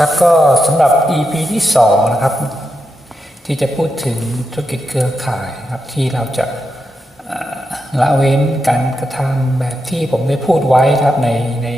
ครับก็สำหรับ EP ที่ 2 นะครับ ที่จะพูดถึงธุรกิจเครือข่ายครับที่เราจะละเว้นการกระทำแบบที่ผมได้พูดไว้ครับในใน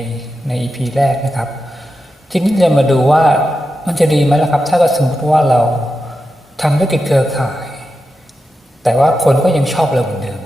ใน EP แรกนะครับ ทีนี้จะมาดูว่ามันจะดีไหมล่ะครับ ถ้าสมมติว่าเราทำธุรกิจเครือข่าย แต่ว่าคนก็ยังชอบเราเหมือนเดิม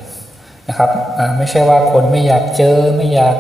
นะครับไม่ใช่ว่าคนไม่อยากเจอไม่อยาก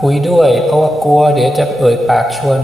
คุยด้วย เพราะว่ากลัวเดี๋ยวจะเปิดปากชวน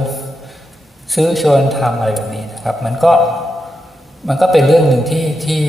ซื้อชวนทำอะไรแบบนี้นะครับ มันก็มันก็เป็นเรื่องหนึ่งที่ที่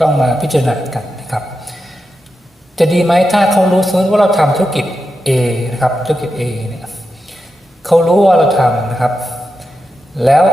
ต้องมาพิจารณากันนะครับ จะดีไหมถ้าเขารู้สมมติว่าเราทำธุรกิจ A นะครับธุรกิจ A เนี่ยเขารู้ว่าเราทำนะครับ แล้ว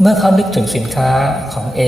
เมื่อเขานึกถึงสินค้าของ A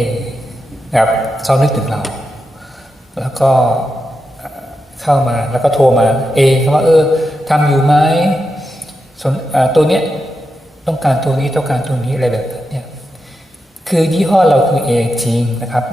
นะครับเขานึกถึงเรา แล้วก็เอ่อเข้ามาแล้วก็โทรมา A เขาว่าเออทำอยู่ไหม สนอ่าตัวเนี้ยต้องการตัวนี้ต้องการตัวนี้อะไรแบบนั้คือยี่ห้อเราคือ A จริงนะครับ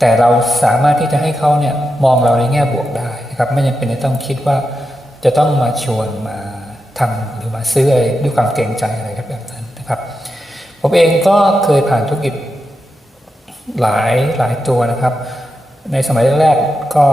แต่เราสามารถที่จะให้เขาเนี่ยมองเราในแง่บวกได้นะครับ ไม่จำเป็นจะต้องคิดว่าจะต้องมาชวนมาทำหรือมาซื้ออะไรด้วยความเกรงใจอะไรแบบนั้นนะครับ ผมเองก็เคยผ่านธุรกิจหลายหลายตัวนะครับ ในสมัยแรกๆก็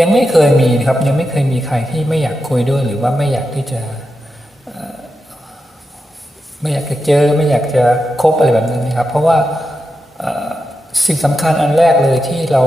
ยังไม่เคยมีนะครับ ยังไม่เคยมีใครที่ไม่อยากคุยด้วย หรือว่าไม่อยากที่จะไม่อยากจะเจอไม่อยากจะคบอะไรแบบนี้นะครับ เพราะว่าสิ่งสำคัญอันแรกเลยที่เรา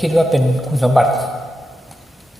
คิดว่าเป็นคุณสมบัติ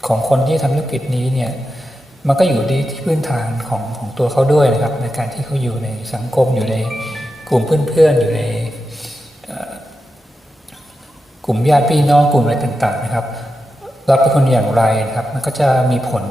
ของคนที่ทำธุรกิจนี้เนี่ยมันก็อยู่ที่ที่พื้นฐานของของตัวเขาด้วยนะครับ ในการที่เขาอยู่ในสังคมอยู่ในกลุ่มเพื่อนๆอยู่ในกลุ่มญาติพี่น้องกลุ่มอะไรต่าง ๆ นะครับ เราเป็นคนอย่างไรนะครับ มันก็จะมีผล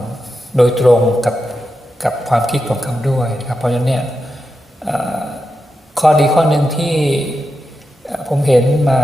โดยตรงกับกับความคิดของเขาด้วยนะครับ เพราะฉะนั้นเนี่ยข้อดีข้อหนึ่งที่ผมเห็นมา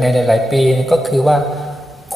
ในหลาย ๆ ปีก็คือว่า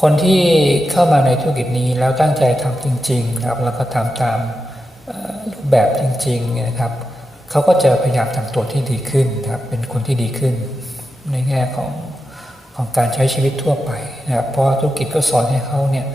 คนที่เข้ามาในธุรกิจนี้แล้วตั้งใจทำจริงๆนะครับ แล้วก็ทำตามรูปแบบจริงๆเนี่ยนะครับเขาก็จะพยายามทำตัวที่ดีขึ้นนะครับ เป็นคนที่ดีขึ้น ในแง่ของ ของการใช้ชีวิตทั่วไปนะครับเพราะธุรกิจก็สอนให้เขาเนี่ย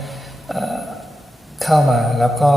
เข้ามาแล้วก็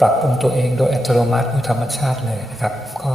ปรับปรุงตัวเองโดยอัตโนมัติโดยธรรมชาติเลยนะครับ ก็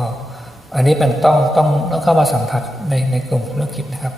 อันนี้เป็นต้องต้องต้องเข้ามาสัมผัสในในกลุ่มธุรกิจนะครับ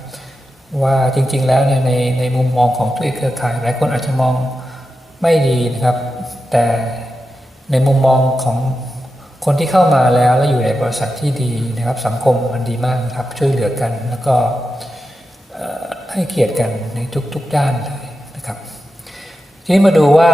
ว่าจริงๆแล้วเนี่ยในในมุมมองของธุรกิจเครือข่ายหลายคนอาจจะมองไม่ดีนะครับ แต่ในมุมมองของคนที่เข้ามาแล้วแล้วอยู่ในบริษัทที่ดีนะครับ สังคมมันดีมากนะครับช่วยเหลือกันแล้วก็ ให้เกียรติกันในทุกๆด้านเลยนะครับ ทีนี้มาดูว่า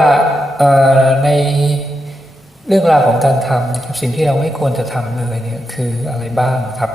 ในเรื่องราวของการทำนะครับสิ่งที่เราไม่ควรจะทำเลยเนี่ยคืออะไรบ้างครับ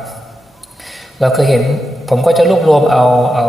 เราเคยเห็นผมก็จะรวบรวมเอาเอา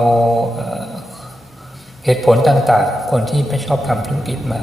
เอ่อเหตุผลต่างๆ คนที่ไม่ชอบทำธุรกิจมา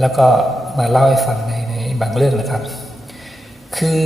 แล้วก็มาเล่าให้ฟังในในบางเรื่องนะครับ คือ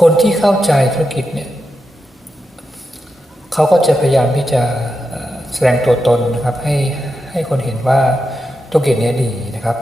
คนที่เข้าใจธุรกิจเนี่ย เขาก็จะพยายามที่จะแสดงตัวตนนะครับให้ให้คนเห็นว่าธุรกิจนี้ดีนะครับ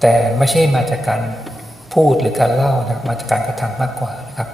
แต่ไม่ใช่มาจากการพูดหรือการเล่านะครับมาจากการกระทำมากกว่านะครับ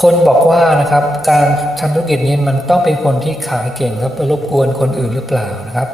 คนบอกว่านะครับการทำธุรกิจนี้มันต้องเป็นคนที่ขายเก่งครับไปรบกวนคนอื่นหรือเปล่านะครับ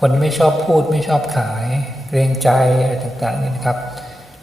คนไม่ชอบพูดไม่ชอบขายเกรงใจอะไรต่างๆนี่นะครับ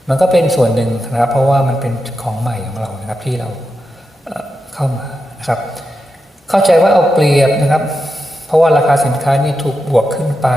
มันก็เป็นส่วนหนึ่งนะครับ เพราะว่ามันเป็นของใหม่ของเรานะครับที่เรา เข้ามานะครับ เข้าใจว่าเอาเปรียบนะครับ เพราะว่าราคาสินค้านี่ถูกบวกขึ้นไป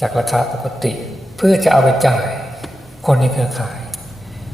จากราคาปกติ เพื่อจะเอาไปจ่ายคนในเครือข่าย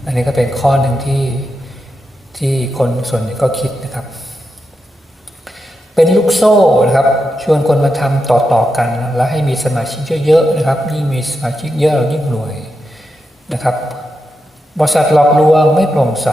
อันนี้ก็เป็นข้อหนึ่งที่ที่คนส่วนใหญ่ก็คิดนะครับ เป็นลูกโซ่นะครับ ชวนคนมาทำต่อๆกัน แล้วให้มีสมาชิกเยอะๆนะครับ ยิ่งมีสมาชิกเยอะเรายิ่งรวยนะครับ บริษัทหลอกลวงไม่โปร่งใส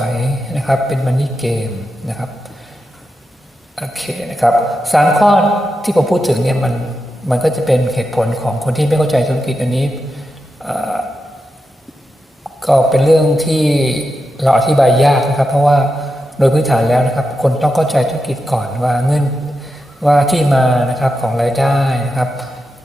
นะครับเป็นมันนี่เกมนะครับโอเคนะครับสามข้อที่ผมพูดถึงเนี่ยมันมันก็จะเป็นเหตุผลของคนที่ไม่เข้าใจธุรกิจอันนี้ก็เป็นเรื่องที่เราอธิบายยากนะครับ เพราะว่าโดยพื้นฐานแล้วนะครับ คนต้องเข้าใจธุรกิจก่อนว่าเงินว่าที่มานะครับของรายได้นะครับ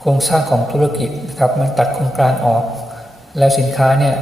โครงสร้างของธุรกิจนะครับ มันตัดโครงกลางออก แล้วสินค้าเนี่ย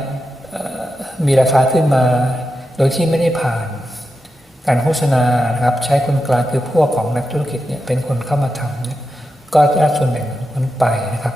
มีราคาขึ้นมา โดยที่ไม่ได้ผ่าน การโฆษณาครับใช้คนกลางคือพวกของนักธุรกิจเนี่ยเป็นคนเข้ามาทำเนี่ยก็จะรับส่วนแบ่งมันไปนะครับ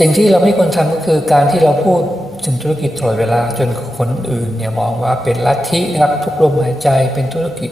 สิ่งที่เราไม่ควรทำก็คือการที่เราพูดถึงธุรกิจตลอดเวลาจนคนอื่นเนี่ยมองว่าเป็นลัทธินะครับทุกลมหายใจเป็นธุรกิจ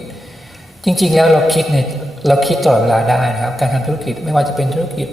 จริง ๆ แล้วเราคิดเนี่ยเราคิดตลอดเวลาได้นะครับ การทำธุรกิจไม่ว่าจะเป็นธุรกิจ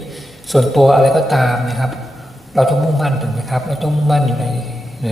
ส่วนตัวอะไรก็ตามนะครับ เราต้องมุ่งมั่นถูกไหมครับ เราต้องมุ่งมั่นอยู่ใน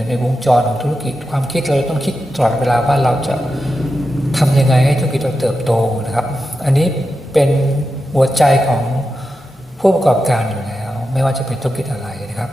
ในวงจรของธุรกิจ ความคิดเราต้องคิดตลอดเวลาว่าเราจะทำยังไงให้ธุรกิจเราเติบโตนะครับ อันนี้เป็นหัวใจของผู้ประกอบการอยู่แล้ว ไม่ว่าจะเป็นธุรกิจอะไรนะครับ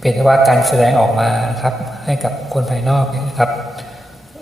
เป็นแต่ว่าการแสดงออกมานะครับ ให้กับคนภายนอกเนี่ยนะครับ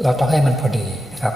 เราต้องให้มันพอดีนะครับ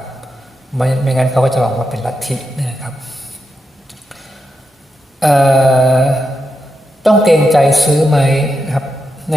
ไม่ไม่งั้นเขาก็จะมองว่าเป็นลัทธินะครับเอ่อ ต้องเกรงใจซื้อไหมครับ ใน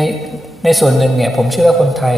ในส่วนหนึ่งเนี่ยผมเชื่อว่าคนไทย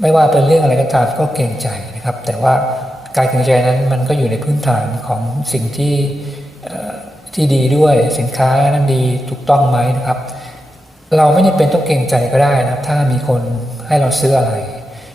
ไม่ว่าเป็นเรื่องอะไรก็ตามก็เกรงใจนะครับ แต่ว่าการเกรงใจนั้นมันก็อยู่ในพื้นฐานของสิ่งที่ที่ดีด้วยสินค้านั้นดีถูกต้องไหมนะครับ เราไม่จำเป็นต้องเกรงใจก็ได้นะครับ ถ้ามีคนให้เราซื้ออะไร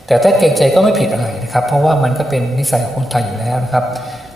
แต่ถ้าเกรงใจก็ไม่ผิดอะไรนะครับ เพราะว่ามันก็เป็นนิสัยของคนไทยอยู่แล้วนะครับ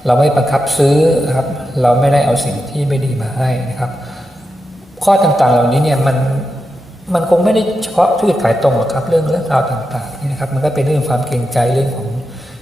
เราไม่บังคับซื้อนะครับ เราไม่ได้เอาสิ่งที่ไม่ดีมาให้นะครับ ข้อต่างๆ เหล่านี้เนี่ยมันมันคงไม่ได้เฉพาะธุรกิจขายตรงหรอกครับ เรื่องเรื่องราวต่างๆนี่นะครับ มันก็เป็นเรื่องความเกรงใจเรื่องของ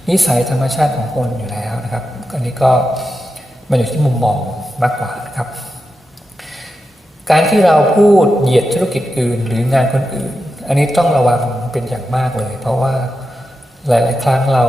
นิสัยธรรมชาติของคนอยู่แล้วนะครับอันนี้ก็มันอยู่ที่มุมมองมากกว่านะครับ การที่เราพูดเหยียดธุรกิจอื่น หรืองานคนอื่น อันนี้ต้องระวังเป็นอย่างมากเลย เพราะว่าหลาย ๆ ครั้งเรา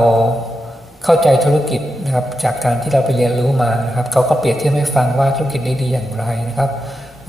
เข้าใจธุรกิจนะครับ จากการที่เราไปเรียนรู้มานะครับเขาก็เปรียบเทียบให้ฟังว่าธุรกิจนี้ดีอย่างไรนะครับ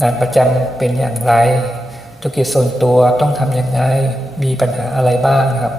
งานประจำเป็นอย่างไร ธุรกิจส่วนตัวต้องทำยังไง มีปัญหาอะไรบ้างครับ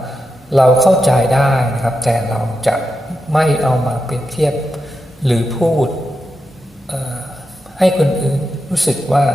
เราเข้าใจได้นะครับ แต่เราจะไม่เอามาเปรียบเทียบ หรือพูดให้คนอื่นรู้สึกว่า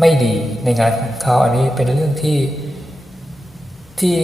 ไม่ดีในงานของเขาอันนี้เป็นเรื่องที่ที่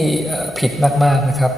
ผิดมากๆนะครับ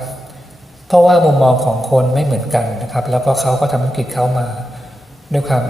เพราะว่ามุมมองของคนไม่เหมือนกันนะครับ แล้วก็เขาก็ทำธุรกิจเขามา ด้วยความ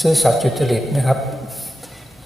ซื่อสัตย์จุจริตนะครับ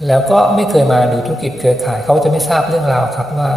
แล้วก็ไม่เคยมาดูธุรกิจเครือข่ายเขาจะไม่ทราบเรื่องราวครับว่า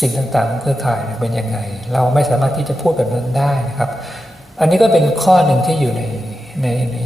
สิ่งต่างๆของเครือข่ายเป็นยังไง เราไม่สามารถที่จะพูดแบบนั้นได้นะครับ อันนี้ก็เป็นข้อหนึ่งที่อยู่ในในใน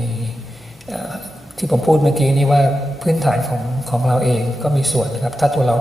ที่ผมพูดเมื่อกี้นี้ว่าพื้นฐานของของเราเองก็มีส่วนนะครับ ถ้าตัวเรา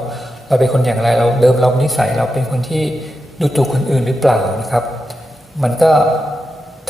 เราเป็นคนอย่างไรเราเดิมเรานิสัยเราเป็นคนที่ดูถูกคนอื่นหรือเปล่านะครับ มันก็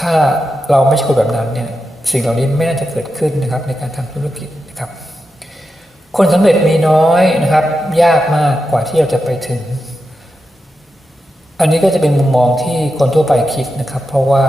ถ้าเราไม่ใช่คนแบบนั้นเนี่ยสิ่งเหล่านี้ไม่น่าจะเกิดขึ้นนะครับในการทำธุรกิจนะครับ คนสำเร็จมีน้อยนะครับ ยากมากกว่าที่เราจะไปถึง อันนี้ก็จะเป็นมุมมองที่คนทั่วไปคิดนะครับ เพราะว่า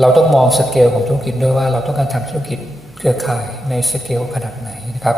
เราต้องมองสเกลของธุรกิจด้วยว่าเราต้องการทำธุรกิจเครือข่ายในสเกลขนาดไหนนะครับ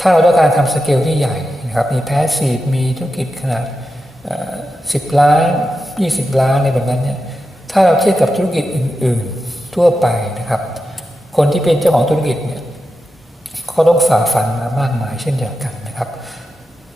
ถ้าเราต้องการทำสเกลที่ใหญ่นะครับ มีแพสซีฟมีธุรกิจขนาดสิบล้าน 20 ล้านในแบบนั้นเนี่ยถ้าเราเทียบกับธุรกิจอื่น ๆ ทั่วไปนะครับ คนที่เป็นเจ้าของธุรกิจเนี่ย ก็ต้องฝ่าฟันมามากมายเช่นเดียวกันนะครับ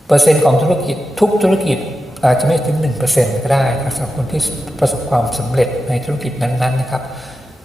เปอร์เซ็นต์ของธุรกิจทุกธุรกิจอาจจะไม่ถึง 1%ก็ได้นะครับสำหรับคนที่ประสบความสำเร็จในธุรกิจนั้นๆนะครับ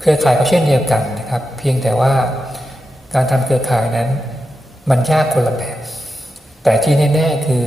เครือข่ายก็เช่นเดียวกันนะครับ เพียงแต่ว่าการทำเครือข่ายนั้นมันยากคนละแบบ แต่ที่แน่ๆคือ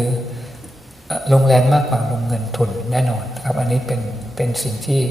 ลงแรงมากกว่าลงเงินทุนแน่นอนนครับ อันนี้เป็นเป็นสิ่งที่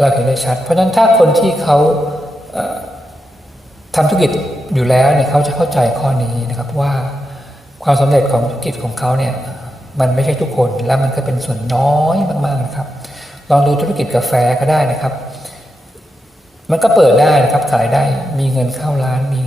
เราเห็นได้ชัด เพราะฉะนั้นถ้าคนที่เขาทำธุรกิจ อยู่แล้วเนี่ยเขาจะเข้าใจข้อนี้นะครับว่าความสำเร็จของธุรกิจของเขาเนี่ยมันไม่ใช่ทุกคนและมันก็เป็นส่วนน้อยมากๆนะครับ ลองดูธุรกิจกาแฟก็ได้นะครับ มันก็เปิดได้นะครับขายได้มีเงินเข้าร้านมี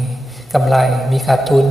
กำไร มีขาดทุน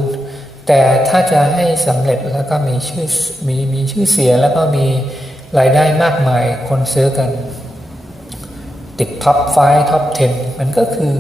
แต่ถ้าจะให้สำเร็จแล้วก็มีชื่อมีมีชื่อเสียงแล้วก็มีรายได้มากมายคนซื้อกัน ติดท็อปไฟท็อป 10 มันก็คือ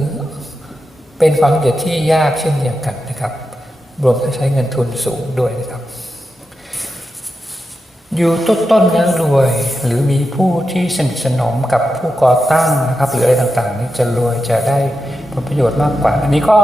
เป็นความสำเร็จที่ยากเช่นเดียวกันนะครับ รวมทั้งใช้เงินทุนสูงด้วยนะครับ อยู่ต้นต้นๆแล้วรวย หรือมีผู้ที่สนิทสนมกับผู้ก่อตั้งนะครับ หรืออะไรต่างๆ นี้จะรวยจะได้ผลประโยชน์มากกว่า อันนี้ก็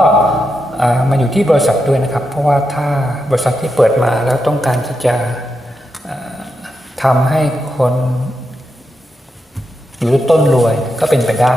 มาอยู่ที่บริษัทด้วยนะครับ เพราะว่าถ้าบริษัทที่เปิดมาแล้วต้องการที่จะอ่าทำให้คนอยู่ต้นรวยก็เป็นไปได้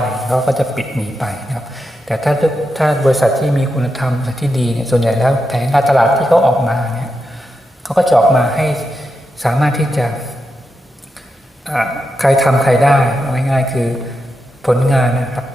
ก็จะปิดหนีไปนะครับ แต่ถ้าถ้าบริษัทที่มีคุณธรรมที่ดีเนี่ยส่วนใหญ่แล้วแผงการตลาดที่เขาออกมาเนี่ยเขาก็จะออกมาให้สามารถที่จะใครทำใครได้เอาง่ายๆคือผลงานนะครับ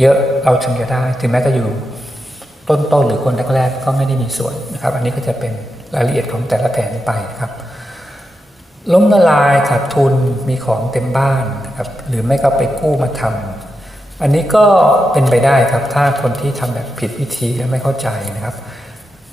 เยอะเราถึงจะได้ ถึงแม้จะอยู่ต้นๆหรือคนแรกๆก็ไม่ได้มีส่วนนะครับ อันนี้ก็จะเป็นรายละเอียดของแต่ละแผนไปนะครับ ล้มละลายขาดทุนมีของเต็มบ้านนะครับ หรือไม่ก็ไปกู้มาทำ อันนี้ก็เป็นไปได้ครับถ้าคนที่ทำแบบผิดวิธีและไม่เข้าใจนะครับ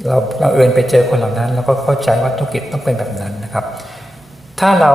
เราเราเอิญไปเจอคนเหล่านั้นเราก็เข้าใจว่าธุรกิจต้องเป็นแบบนั้นนะครับ ถ้าเรา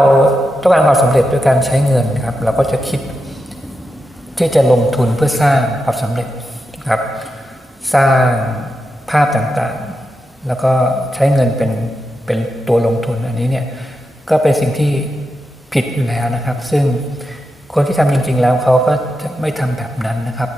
ต้องการความสำเร็จด้วยการใช้เงินนะครับ เราก็จะคิดที่จะลงทุนเพื่อสร้างความสำเร็จครับ สร้างภาพต่างๆ แล้วก็ใช้เงินเป็นเป็นตัวลงทุนอันนี้เนี่ยก็เป็นสิ่งที่ผิดอยู่แล้วนะครับ ซึ่ง คนที่ทำจริง ๆ แล้วเขาก็จะไม่ทำแบบนั้นนะครับ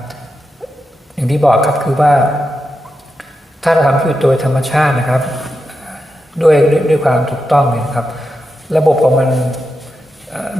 อย่างที่บอกครับคือว่า ถ้าเราทำอยู่โดยธรรมชาตินะครับ ด้วยด้วยความถูกต้องเนี่ยนะครับ ระบบของมัน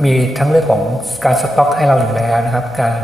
มีทั้งเรื่องของการสต็อกให้เราอยู่แล้วนะครับ การ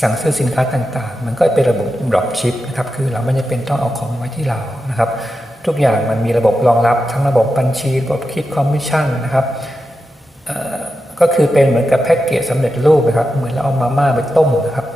สั่งซื้อสินค้าต่างๆ มันก็เป็นระบบ drop ship นะครับ คือเราไม่จำเป็นต้องเอาของไว้ที่เรานะครับ ทุกอย่างมันมีระบบรองรับทั้งระบบบัญชีระบบคิดคอมมิชชั่นนะครับ ก็คือเป็นเหมือนกับแพ็กเกจสำเร็จรูปนะครับ เหมือนเราเอามาม่าไปต้มนะครับ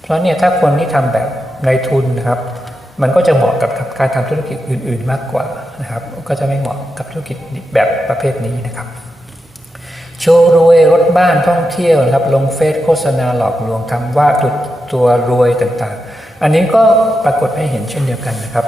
เพราะเนี่ยถ้าคนที่ทำแบบในทุนนะครับ มันก็จะเหมาะกับการทำธุรกิจอื่น ๆ มากกว่านะครับ ก็จะไม่เหมาะกับธุรกิจแบบประเภทนี้นะครับ โชว์รวยรถบ้านท่องเที่ยวนะครับ ลงเฟซโฆษณาหลอกลวงทำว่าตัวตัวรวยต่างๆ อันนี้ก็ปรากฏให้เห็นเช่นเดียวกันนะครับ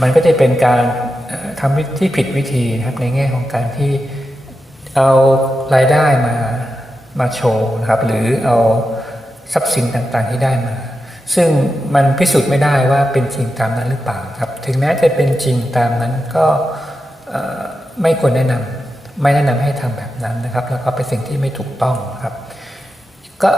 มันก็จะเป็นการทำที่ผิดวิธีนะครับในแง่ของการที่ เอารายได้มามาโชว์นะครับหรือเอาทรัพย์สินต่างๆที่ได้มา ซึ่งมันพิสูจน์ไม่ได้ว่าเป็นจริงตามนั้นหรือเปล่าครับถึงแม้จะเป็นจริงตามนั้นก็ไม่ควรแนะนำไม่แนะนำให้ทำแบบนั้นนะครับ แล้วก็เป็นสิ่งที่ไม่ถูกต้องครับ ก็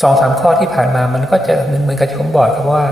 สองสามข้อที่ผ่านมามันก็จะเหมือนเหมือนกับที่ผมบอกครับว่า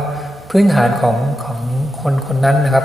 พื้นฐานของของคนคนนั้นนะครับ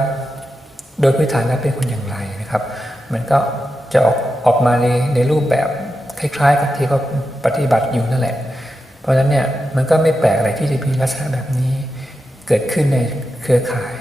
โดยพื้นฐานแล้วเป็นคนอย่างไรนะครับ มันก็จะออก ออกมาในในรูปแบบคล้ายๆกับที่เขาปฏิบัติอยู่นั่นแหละ เพราะฉะนั้นเนี่ยมันก็ไม่แปลกอะไรที่จะมีลักษณะแบบนี้ เกิดขึ้นในเครือข่าย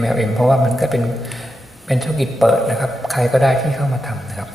MLM เพราะว่ามันก็เป็นเป็นธุรกิจเปิดนะครับ ใครก็ได้ที่เข้ามาทำนะครับ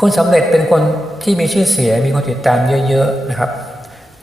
คนสำเร็จเป็นคนที่มีชื่อเสียงมีคนติดตามเยอะๆนะครับ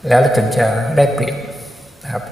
แล้วถึงจะได้เปรียบนะครับ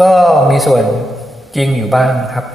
ก็มีส่วนจริงอยู่บ้างครับ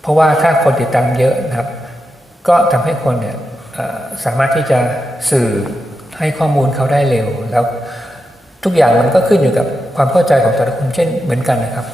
เพราะว่าถ้าคนติดตามเยอะนะครับ ก็ทำให้คนเนี่ยสามารถที่จะสื่อให้ข้อมูลเขาได้เร็ว แล้วทุกอย่างมันก็ขึ้นอยู่กับความเข้าใจของแต่ละคนเช่นเหมือนกันนะครับ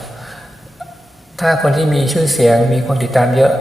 ถ้าคนที่มีชื่อเสียงมีคนติดตามเยอะ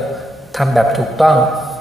ทำแบบถูกต้อง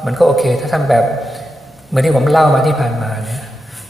มันก็โอเค ถ้าทำแบบเหมือนที่ผมเล่ามาที่ผ่านมาเนี่ย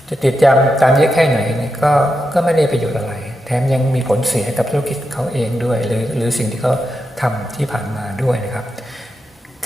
จะติดตามตามเยอะแค่ไหนเนี่ยก็ก็ไม่ได้ประโยชน์อะไร แถมยังมีผลเสียกับธุรกิจเขาเองด้วย หรือหรือสิ่งที่เขาทำที่ผ่านมาด้วยนะครับ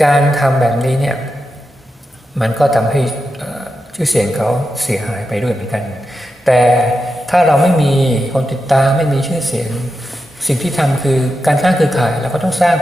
การทำแบบนี้เนี่ย มันก็ทำให้ชื่อเสียงเขาเสียหายไปด้วยเหมือนกัน แต่ถ้าเราไม่มีคนติดตามไม่มีชื่อเสียง สิ่งที่ทำคือการสร้างเครือข่ายเราก็ต้องสร้าง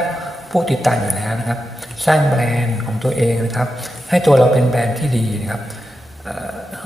ผู้ติดตามอยู่แล้วนะครับ สร้างแบรนด์ของตัวเองนะครับ ให้ตัวเราเป็นแบรนด์ที่ดีนะครับ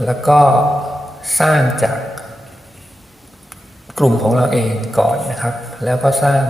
แล้วก็สร้างจากกลุ่มของเราเองก่อนนะครับ แล้วก็สร้าง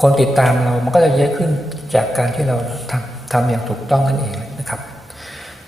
คนติดตามเรามันก็จะเยอะขึ้นจากการที่เราทำทำอย่างถูกต้องนั่นเอง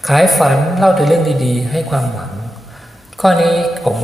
ขายฝันเล่าแต่เรื่องดีๆ ให้ความหวัง ข้อนี้ผม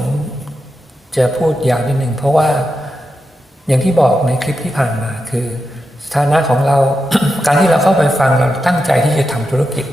จะพูดยาวนิดหนึ่งเพราะว่าอย่างที่บอกในคลิปที่ผ่านมาคือสถานะของเราการที่เราเข้าไปฟังเราตั้งใจที่จะทำธุรกิจ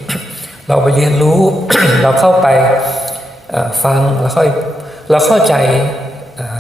เราไปเรียนรู้เราเข้าไปฟังแล้วค่อยเราเข้าใจ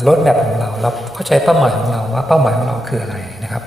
รถแบบของเรา เราเข้าใจเป้าหมายของเราว่าเป้าหมายของเราคืออะไรนะครับ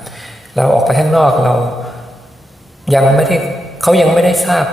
เราออกไปข้างนอกเรายังไม่ได้เขายังไม่ได้ทราบ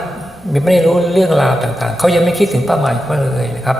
ไม่ได้รู้เรื่องราวต่างๆ เขายังไม่คิดถึงเป้าหมายเขาเลยนะครับ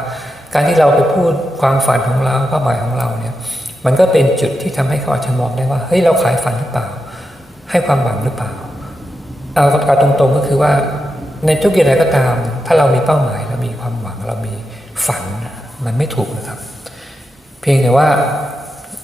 การที่เราไปพูดความฝันของเราเป้าหมายของเราเนี่ย มันก็เป็นจุดที่ทำให้เขาอาจจะมองได้ว่า เฮ้ย เราขายฝันหรือเปล่า ให้ความหวังหรือเปล่า เอากับตรงๆก็คือว่า ในทุกอย่างไรก็ตาม ถ้าเรามีเป้าหมาย เรามีความหวัง เรามีฝัน มันไม่ถูกนะครับ เพียงแต่ว่า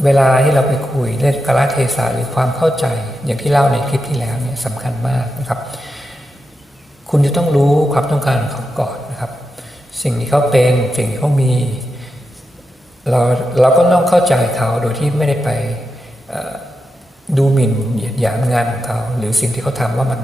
เวลาที่เราไปคุยเรื่องกาลเทศะหรือความเข้าใจ อย่างที่เล่าในคลิปที่แล้วเนี่ยสำคัญมากนะครับ คุณจะต้องรู้ความต้องการของเขาก่อนนะครับ สิ่งที่เขาเป็นสิ่งที่เขามีเราเราก็ต้องเข้าใจเขาโดยที่ไม่ได้ไปดูหมิ่นเหยียดหยามงานของเขา หรือสิ่งที่เขาทำว่ามัน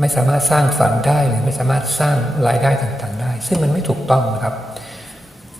ไม่สามารถสร้างฝันได้หรือไม่สามารถสร้างรายได้ต่างๆได้ ซึ่งมันไม่ถูกต้องนะครับ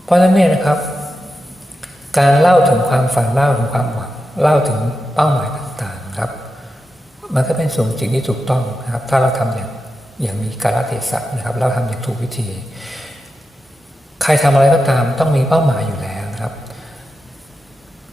เพราะฉะนั้นเนี่ยนะครับ การเล่าถึงความฝันเล่าถึงความหวังเล่าถึงเป้าหมายต่างๆครับ มันก็เป็นส่วนสิ่งที่ถูกต้องนะครับ ถ้าเราทำอย่าง อย่างมีกาลเทศะนะครับเราทำอย่างถูกวิธี ใครทำอะไรก็ตามต้องมีเป้าหมายอยู่แล้วนะครับ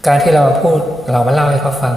การที่เรามาพูดเรามาเล่าให้เขาฟัง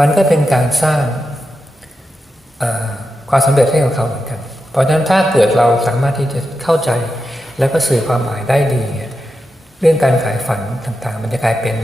มันก็เป็นการสร้างความสำเร็จให้กับเขาเหมือนกัน เพราะฉะนั้นถ้าเกิดเราสามารถที่จะเข้าใจแล้วก็สื่อความหมายได้ดีเนี่ยเรื่องการขายฝันต่างๆ มันจะกลายเป็น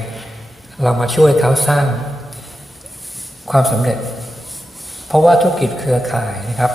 เรามาช่วยเขาสร้างความสำเร็จ เพราะว่าธุรกิจเครือข่ายนะครับ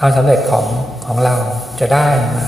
ความสำเร็จของของเราจะได้มา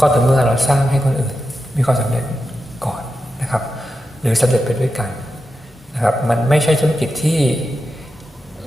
ก็ต่อเมื่อเราสร้างให้คนอื่น มีความสำเร็จก่อนนะครับ หรือสำเร็จไปด้วยกันนะครับ มันไม่ใช่ธุรกิจที่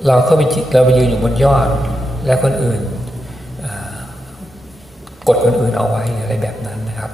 เราเข้าไปเราไปยืนอยู่บนยอด แล้วคนอื่นกดคนอื่นเอาไว้หรืออะไรแบบนั้นนะครับ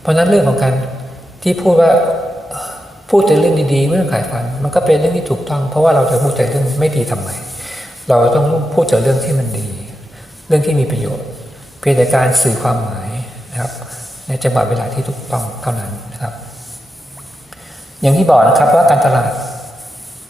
เพราะฉะนั้นเรื่องของการที่พูดว่าพูดแต่เรื่องดีๆไม่ต้องขายฝัน มันก็เป็นเรื่องที่ถูกต้อง เพราะว่าเราจะพูดแต่เรื่องไม่ดีทำไม เราต้องพูดแต่เรื่องที่มันดี เรื่องที่มีประโยชน์ เพียงแต่การสื่อความหมายนะครับ ในจังหวะเวลาที่ถูกต้องเท่านั้นนะครับ อย่างที่บอกนะครับว่าการตลาด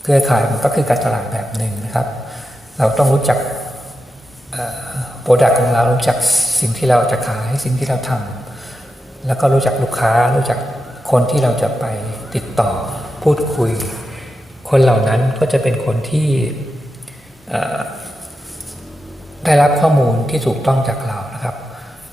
เครือข่ายมันก็คือการตลาดแบบหนึ่งนะครับ เราต้องรู้จักโปรดักต์ของเรารู้จักสิ่งที่เราจะขายสิ่งที่เราทำแล้วก็รู้จักลูกค้ารู้จักคนที่เราจะไปติดต่อพูดคุย คนเหล่านั้นก็จะเป็นคนที่ ได้รับข้อมูลที่ถูกต้องจากเรานะครับ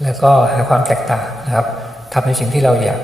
แล้วก็หาความแตกต่างนะครับทำในสิ่งที่เราอยาก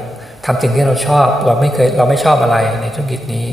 ทำสิ่งที่เราชอบ เราไม่เคยเราไม่ชอบอะไรในธุรกิจนี้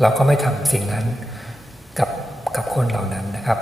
เราก็ไม่ทำสิ่งนั้นกับกับคนเหล่านั้นนะครับ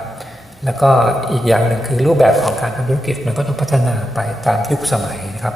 แล้วก็อีกอย่างหนึ่งคือรูปแบบของการทำธุรกิจมันก็ต้องพัฒนาไปตามยุคสมัยนะครับ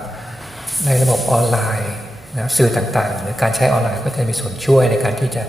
ในระบบออนไลน์นะสื่อต่างๆ หรือการใช้ออนไลน์ก็จะมีส่วนช่วยในการที่จะ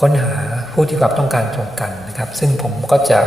ค้นหาผู้ที่ความต้องการตรงกันนะครับ ซึ่งผมก็จะ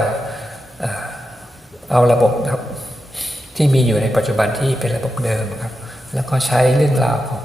เอาระบบครับที่มีอยู่ในปัจจุบันที่เป็นระบบเดิมครับ แล้วก็ใช้เรื่องราวของ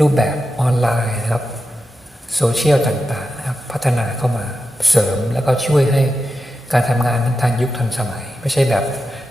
รูปแบบออนไลน์นะครับโซเชียลต่างๆนะครับพัฒนาเข้ามาเสริมแล้วก็ช่วยให้การทำงานมันทันยุคทันสมัย ไม่ใช่แบบ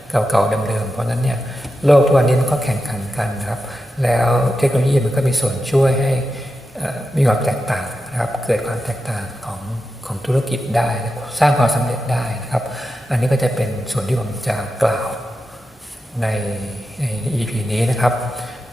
เก่าๆเดิมๆเพราะนั้นเนี่ยโลกทุกวันนี้มันก็แข่งขันกันนะครับ แล้วเทคโนโลยีมันก็มีส่วนช่วยให้มีความแตกต่างนะครับ เกิดความแตกต่างของของธุรกิจได้และสร้างความสำเร็จได้นะครับ อันนี้ก็จะเป็นส่วนที่ผมจะกล่าวในใน EP นี้นะครับ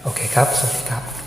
โอเคครับ สวัสดีครับ